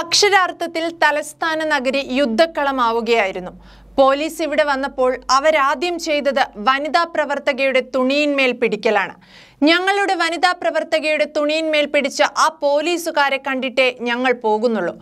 അക്ഷരാർത്ഥത്തിൽ തലസ്ഥാന നഗരി യുദ്ധക്കളമാവുകയായിരുന്നു. പോലീസ് ഇവിടെ വന്നപ്പോൾ അവരാദ്യം ചെയ്തത് വനിതാ പ്രവർത്തകയുടെ തുണിയിന്മേൽ പിടിക്കലാണ്. ഞങ്ങളുടെ വനിതാ പ്രവർത്തകയുടെ തുണിയിന്മേൽ പിടിച്ച ആ പോലീസുകാരെ കണ്ടിട്ടേ ഞങ്ങൾ പോകുന്നുള്ളൂ.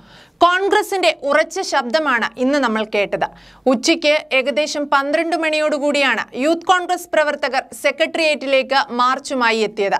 കോൺഗ്രസിന്റെ ഉറച്ച ശബ്ദമാണ് ഇന്ന് നമ്മൾ കേട്ടത്. ഉച്ചയ്ക്ക് ഏകദേശം പന്ത്രണ്ട് മണിയോടുകൂടിയാണ് യൂത്ത് കോൺഗ്രസ് പ്രവർത്തകർ സെക്രട്ടേറിയറ്റിലേക്ക് മാർച്ചുമായി എത്തിയത്.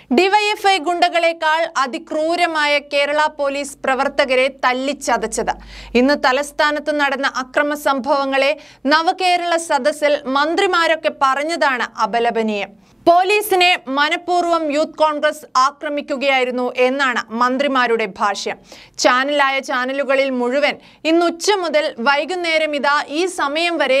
ഡിവൈഎഫ്ഐ ഗുണ്ടകളെക്കാൾ അതിക്രൂരമായ കേരള പോലീസ് പ്രവർത്തകരെ തല്ലിച്ചതച്ചത്. ഇന്ന് തലസ്ഥാനത്ത് നടന്ന അക്രമ സംഭവങ്ങളെ നവകേരള സദസ്സിൽ മന്ത്രിമാരൊക്കെ പറഞ്ഞതാണ് അപലപനീയം. പോലീസിനെ മനഃപൂർവം യൂത്ത് കോൺഗ്രസ് ആക്രമിക്കുകയായിരുന്നു എന്നാണ് മന്ത്രിമാരുടെ ഭാഷ്യം. ചാനലായ ചാനലുകളിൽ മുഴുവൻ ഇന്ന് ഉച്ച മുതൽ വൈകുന്നേരം ഇതാ ഈ സമയം വരെ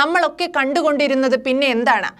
നമ്മളൊക്കെ കണ്ടുകൊണ്ടിരുന്നത് പിന്നെ എന്താണ്?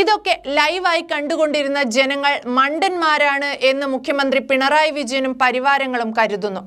ഇതൊക്കെ ലൈവായി കണ്ടുകൊണ്ടിരുന്ന ജനങ്ങൾ മണ്ടന്മാരാണ് എന്ന് മുഖ്യമന്ത്രി പിണറായി വിജയനും പരിവാരങ്ങളും കരുതുന്നു.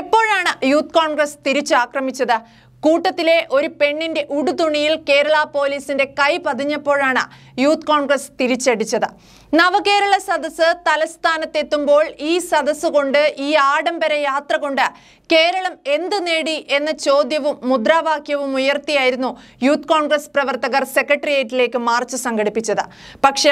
എപ്പോഴാണ് യൂത്ത് കോൺഗ്രസ് തിരിച്ചാക്രമിച്ചത്? കൂട്ടത്തിലെ ഒരു പെണ്ണിന്റെ ഉടുതുണിയിൽ കേരള പോലീസിന്റെ കൈ പതിഞ്ഞപ്പോഴാണ് യൂത്ത് കോൺഗ്രസ് തിരിച്ചടിച്ചത്. നവകേരള സദസ്സ് തലസ്ഥാനത്തെത്തുമ്പോൾ ഈ സദസ്സ് കൊണ്ട് ഈ ആഡംബര യാത്ര കൊണ്ട് കേരളം എന്ത് നേടി എന്ന ചോദ്യവും മുദ്രാവാക്യവും ഉയർത്തിയായിരുന്നു യൂത്ത് കോൺഗ്രസ് പ്രവർത്തകർ സെക്രട്ടേറിയറ്റിലേക്ക് മാർച്ച് സംഘടിപ്പിച്ചത്. പക്ഷേ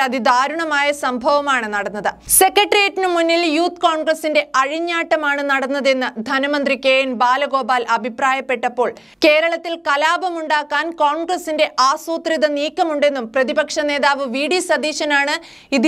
അതിദാരുണമായ സംഭവമാണ് നടന്നത്. സെക്രട്ടേറിയറ്റിന് മുന്നിൽ യൂത്ത് കോൺഗ്രസിന്റെ അഴിഞ്ഞാട്ടമാണ് നടന്നതെന്ന് ധനമന്ത്രി കെ എൻ ബാലഗോപാൽ അഭിപ്രായപ്പെട്ടപ്പോൾ കേരളത്തിൽ കലാപമുണ്ടാക്കാൻ കോൺഗ്രസിന്റെ ആസൂത്രിത നീക്കമുണ്ടെന്നും പ്രതിപക്ഷ നേതാവ് വി ഡി സതീശനാണ്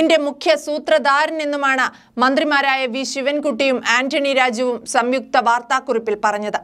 ഇതിന്റെ മുഖ്യ സൂത്രധാരൻ എന്നുമാണ് മന്ത്രിമാരായ വി ശിവൻകുട്ടിയും ആന്റണി രാജുവും സംയുക്ത വാർത്താക്കുറിപ്പിൽ പറഞ്ഞത്.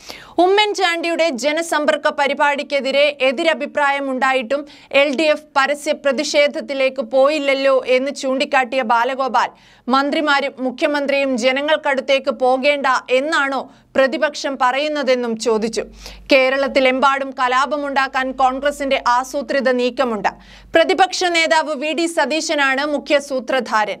ഉമ്മൻചാണ്ടിയുടെ ജനസമ്പർക്ക പരിപാടിക്കെതിരെ എതിരഭിപ്രായമുണ്ടായിട്ടും എൽ ഡി എഫ് പരസ്യ പ്രതിഷേധത്തിലേക്ക് പോയില്ലല്ലോ എന്ന് ചൂണ്ടിക്കാട്ടിയ ബാലഗോപാൽ മന്ത്രിമാരും മുഖ്യമന്ത്രിയും ജനങ്ങൾക്കടുത്തേക്ക് പോകേണ്ട എന്നാണോ പ്രതിപക്ഷം പറയുന്നതെന്നും ചോദിച്ചു. കേരളത്തിലെമ്പാടും കലാപമുണ്ടാക്കാൻ കോൺഗ്രസിന്റെ ആസൂത്രിത നീക്കമുണ്ട്. പ്രതിപക്ഷ നേതാവ് വി. ഡി. സതീശനാണ് മുഖ്യ സൂത്രധാരൻ.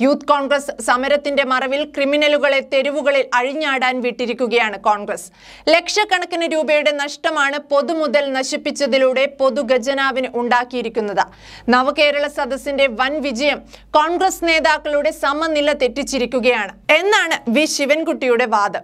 യൂത്ത് കോൺഗ്രസ് സമരത്തിന്റെ മറവിൽ ക്രിമിനലുകളെ തെരുവുകളിൽ അഴിഞ്ഞാടാൻ വിട്ടിരിക്കുകയാണ് കോൺഗ്രസ്. ലക്ഷക്കണക്കിന് രൂപയുടെ നഷ്ടമാണ് പൊതുമുതൽ നശിപ്പിച്ചതിലൂടെ പൊതുഖജനാവിന് ഉണ്ടാക്കിയിരിക്കുന്നത്. നവകേരള സദസ്സിന്റെ വൻ വിജയം കോൺഗ്രസ് നേതാക്കളുടെ സമനില തെറ്റിച്ചിരിക്കുകയാണ്. എന്നാണ് വി. ശിവൻകുട്ടിയുടെ വാദം.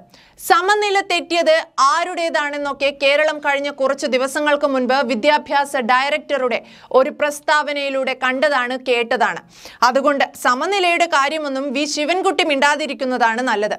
സമനില തെറ്റിയത് ആരുടേതാണെന്നൊക്കെ കേരളം കഴിഞ്ഞ കുറച്ച് ദിവസങ്ങൾക്ക് മുൻപ് വിദ്യാഭ്യാസ ഡയറക്ടറുടെ ഒരു പ്രസ്താവനയിലൂടെ കണ്ടതാണ് കേട്ടതാണ്. അതുകൊണ്ട് സമനിലയുടെ കാര്യമൊന്നും വി ശിവൻകുട്ടി മിണ്ടാതിരിക്കുന്നതാണ് നല്ലത്.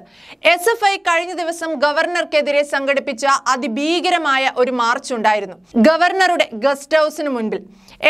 എസ് എഫ് ഐ കഴിഞ്ഞ ദിവസം ഗവർണർക്കെതിരെ സംഘടിപ്പിച്ച അതിഭീകരമായ ഒരു മാർച്ച് ഉണ്ടായിരുന്നു. ഗവർണറുടെ ഗസ്റ്റ് ഹൗസിന് മുൻപിൽ.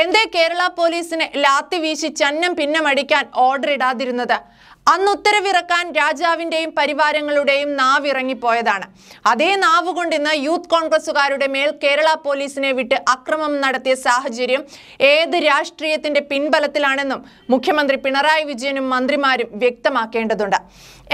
എന്തേ കേരള പോലീസിനെ ലാത്തി വീശി ചന്നം പിന്നമടിക്കാൻ ഓർഡർ ഇടാതിരുന്നത്? അന്ന് ഉത്തരവിറക്കാൻ രാജാവിന്റെയും പരിവാരങ്ങളുടെയും നാവ് ഇറങ്ങിപ്പോയതാണ് അതേ നാവ് കൊണ്ട് ഇന്ന് യൂത്ത് കോൺഗ്രസുകാരുടെ മേൽ കേരള പോലീസിനെ വിട്ട് അക്രമം നടത്തിയ സാഹചര്യം ഏത് രാഷ്ട്രീയത്തിന്റെ പിൻബലത്തിലാണെന്നും മുഖ്യമന്ത്രി പിണറായി വിജയനും മന്ത്രിമാരും വ്യക്തമാക്കേണ്ടതുണ്ട്.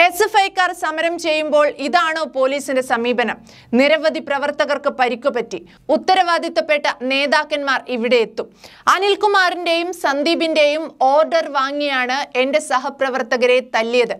എസ് എഫ് ഐക്കാർ സമരം ചെയ്യുമ്പോൾ ഇതാണോ പോലീസിന്റെ സമീപനം? നിരവധി പ്രവർത്തകർക്ക് പരിക്കുപറ്റി ഉത്തരവാദിത്തപ്പെട്ട നേതാക്കന്മാർ ഇവിടെ എത്തും. അനിൽകുമാറിന്റെയും സന്ദീപിന്റെയും ഓർഡർ വാങ്ങിയാണ് എന്റെ സഹപ്രവർത്തകരെ തല്ലിയത്.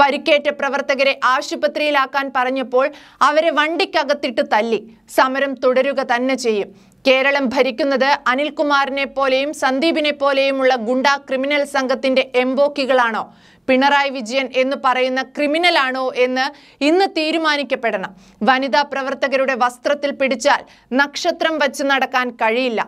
പരിക്കേറ്റ പ്രവർത്തകരെ ആശുപത്രിയിലാക്കാൻ പറഞ്ഞപ്പോൾ അവരെ വണ്ടിക്കകത്തിട്ട് തല്ലി. സമരം തുടരുക തന്നെ ചെയ്യും. കേരളം ഭരിക്കുന്നത് അനിൽകുമാറിനെ പോലെയും സന്ദീപിനെ പോലെയുമുള്ള ഗുണ്ട ക്രിമിനൽ സംഘത്തിന്റെ എംബോക്കികളാണോ? പിണറായി വിജയൻ എന്ന് പറയുന്ന ക്രിമിനലാണോ എന്ന് ഇന്ന് തീരുമാനിക്കപ്പെടണം. വനിതാ പ്രവർത്തകരുടെ വസ്ത്രത്തിൽ പിടിച്ചാൽ നക്ഷത്രം വച്ച് നടക്കാൻ കഴിയില്ല.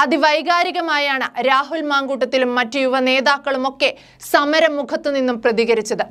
അതിവൈകാരികമായാണ് രാഹുൽ മാങ്കൂട്ടത്തിലും മറ്റു യുവ നേതാക്കളുമൊക്കെ സമരമുഖത്തു നിന്നും പ്രതികരിച്ചത്.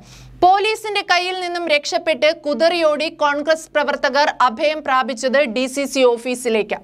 പോലീസിന്റെ കയ്യിൽ നിന്നും രക്ഷപ്പെട്ട് കുതറിയോടി കോൺഗ്രസ് പ്രവർത്തകർ അഭയം പ്രാപിച്ചത് ഡി സി സി ഓഫീസിലേക്ക്.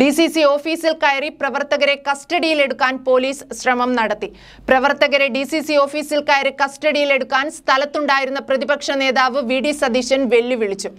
ഡി സി സി ഓഫീസിൽ കയറി പ്രവർത്തകരെ കസ്റ്റഡിയിലെടുക്കാൻ പോലീസ് ശ്രമം നടത്തി. പ്രവർത്തകരെ ഡി സി സി ഓഫീസിൽ കയറി കസ്റ്റഡിയിലെടുക്കാൻ സ്ഥലത്തുണ്ടായിരുന്ന പ്രതിപക്ഷ നേതാവ് വി ഡി സതീശൻ വെല്ലുവിളിച്ചു.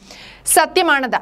സത്യമാണത്.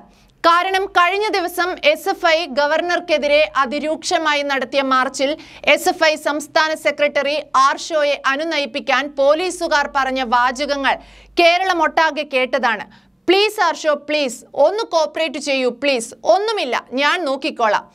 കാരണം കഴിഞ്ഞ ദിവസം എസ് എഫ് ഐ ഗവർണർക്കെതിരെ അതിരൂക്ഷമായി നടത്തിയ മാർച്ചിൽ എസ് എഫ് ഐ സംസ്ഥാന സെക്രട്ടറി ആർഷോയെ അനുനയിപ്പിക്കാൻ പോലീസുകാർ പറഞ്ഞ വാചകങ്ങൾ കേരളമൊട്ടാകെ കേട്ടതാണ്. Please Arsho please. ഒന്ന് കോപ്പറേറ്റ് ചെയ്യൂ പ്ലീസ്. ഒന്നുമില്ല. ഞാൻ നോക്കിക്കോളാം.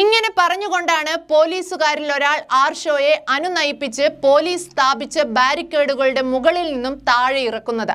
ഇങ്ങനെ പറഞ്ഞുകൊണ്ടാണ് പോലീസുകാരിൽ ഒരാൾ ആർഷോയെ അനുനയിപ്പിച്ച് പോലീസ് സ്ഥാപിച്ച ബാരിക്കേഡുകളുടെ മുകളിൽ നിന്നും താഴെ ഇറക്കുന്നത്.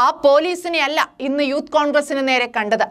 ആ പോലീസിനെ അല്ല ഇന്ന് യൂത്ത് കോൺഗ്രസിന് നേരെ കണ്ടത്.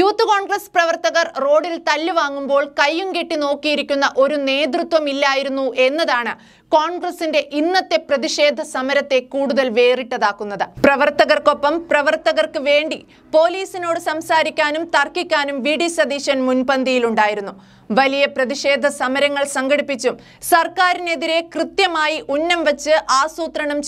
യൂത്ത് കോൺഗ്രസ് പ്രവർത്തകർ റോഡിൽ തല്ലുവാങ്ങുമ്പോൾ കയ്യും കെട്ടി നോക്കിയിരിക്കുന്ന ഒരു നേതൃത്വം ഇല്ലായിരുന്നു എന്നതാണ് കോൺഗ്രസിന്റെ ഇന്നത്തെ പ്രതിഷേധ സമരത്തെ കൂടുതൽ വേറിട്ടതാക്കുന്നത്. പ്രവർത്തകർക്കൊപ്പം പ്രവർത്തകർക്ക് വേണ്ടി പോലീസിനോട് സംസാരിക്കാനും തർക്കിക്കാനും വി ഡി സതീശൻ മുൻപന്തിയിലുണ്ടായിരുന്നു. വലിയ പ്രതിഷേധ സമരങ്ങൾ സംഘടിപ്പിച്ചും സർക്കാരിനെതിരെ കൃത്യമായി ഉന്നം വച്ച് ആസൂത്രണം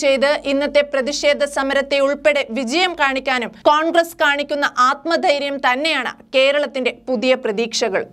ചെയ്ത് ഇന്നത്തെ പ്രതിഷേധ സമരത്തെ ഉൾപ്പെടെ വിജയം കാണിക്കാനും കോൺഗ്രസ് കാണിക്കുന്ന ആത്മധൈര്യം തന്നെയാണ് കേരളത്തിന്റെ പുതിയ പ്രതീക്ഷകൾ.